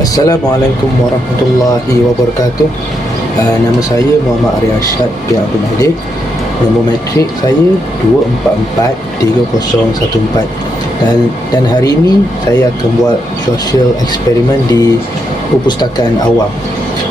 Assalamualaikum warahmatullahi wabarakatuh uh, Nama saya Muhammad Arya Arsyad bin Abdul Mahdi Nombor matrik saya 244-3014 dan, dan hari ini saya akan buat social eksperimen di perpustakaan awam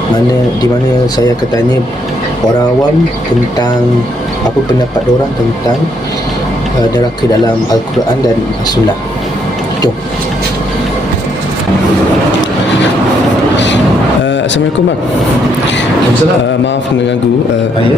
mana di mana saya akan tanya orang awam tentang apa pendapat orang tentang uh, neraka dalam Al-Quran dan As-Sunnah. Jom. Uh, Assalamualaikum bang. Assalamualaikum. Uh, maaf mengganggu. Uh, Ah, ya?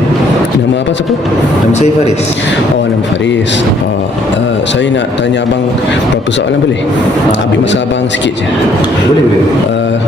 nama apa siapa? Nama saya Faris. Oh, nama Faris. Oh, uh, saya nak tanya abang berapa soalan boleh? Ah, Ambil masa abang sikit je. Boleh boleh. Uh,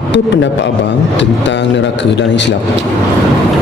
apa pendapat abang tentang neraka dalam Islam?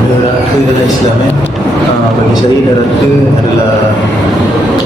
Neraka dalam Islam eh. Ah, bagi saya neraka adalah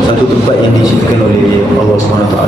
satu tempat yang diciptakan oleh Allah SWT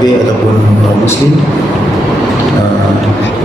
kafir ataupun orang muslim ah,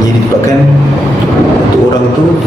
yang ditempatkan untuk orang tu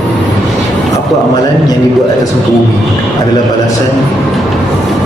apa amalan yang dibuat atas muka bumi adalah balasan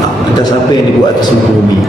atas apa yang dibuat atas muka bumi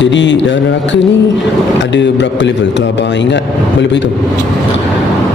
Jadi dalam neraka ni ada berapa level? Kalau abang ingat boleh beritahu.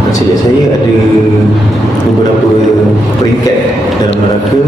Maksud saya ada beberapa peringkat dalam neraka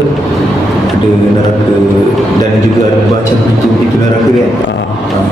ada neraka dan juga ada macam pintu-pintu neraka kan Ah.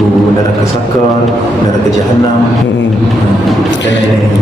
Pintu neraka sakar neraka jahanam Hmm. dan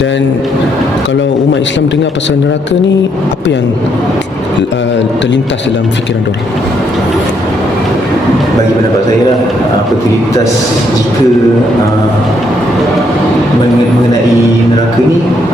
Dan kalau umat Islam dengar pasal neraka ni apa yang uh, terlintas dalam fikiran orang? bagi pendapat saya lah apa terlintas jika uh, mengen- mengenai neraka ni uh,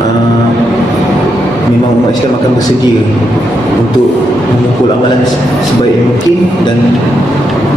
memang umat Islam akan bersedia untuk mengumpul amalan se- sebaik mungkin dan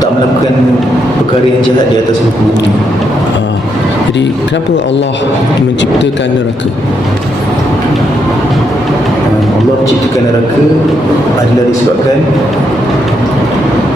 tak melakukan perkara yang jahat di atas muka bumi Uh, jadi kenapa Allah menciptakan neraka? Uh, Allah menciptakan neraka adalah disebabkan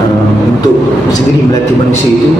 uh, untuk segera melatih manusia itu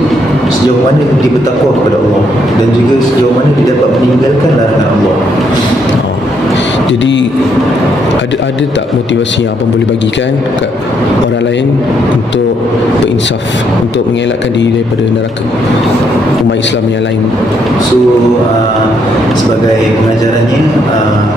sejauh mana dia bertakwa kepada Allah dan juga sejauh mana dia dapat meninggalkan larangan Allah. Jadi ada ada tak motivasi yang abang boleh bagikan kat orang lain untuk berinsaf untuk mengelakkan diri daripada neraka umat Islam yang lain So uh, sebagai pengajarannya uh,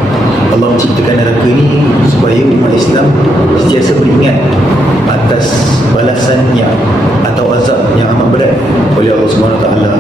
Allah menciptakan neraka ini supaya umat Islam sentiasa beringat atas balasan yang atau azab yang amat berat oleh Allah Subhanahu Wa Taala.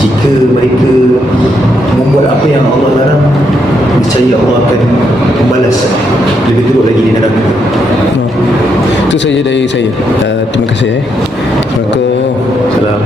Jika mereka membuat apa yang Allah larang, saya Allah akan membalas lebih teruk lagi di neraka. Oh. Itu saja dari saya. Uh, terima kasih eh. Maka salam.